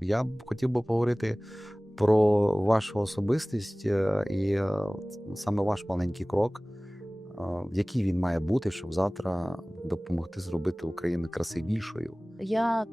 Я б хотів би поговорити про вашу особистість е, і е, саме ваш маленький крок, е, який він має бути, щоб завтра допомогти зробити Україну красивішою. Я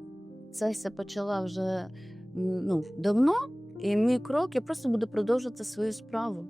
це все почала вже ну, давно, і мій крок я просто буду продовжувати свою справу.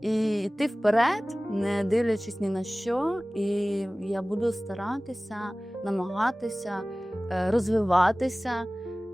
І йти вперед, не дивлячись ні на що. І я буду старатися, намагатися розвиватися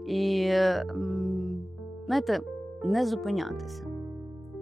і, знаєте, не зупинятися.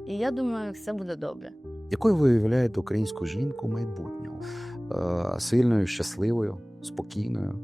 І я думаю, все буде добре. Якою ви уявляєте українську жінку майбутнього? Е, Сильною, щасливою, спокійною,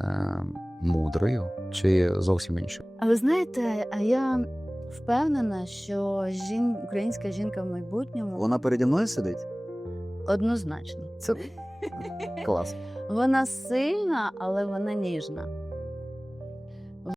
е, мудрою чи зовсім іншою? А ви знаєте, а я впевнена, що жін... українська жінка в майбутньому Вона переді мною сидить? однозначно. Це клас. Вона сильна, але вона ніжна.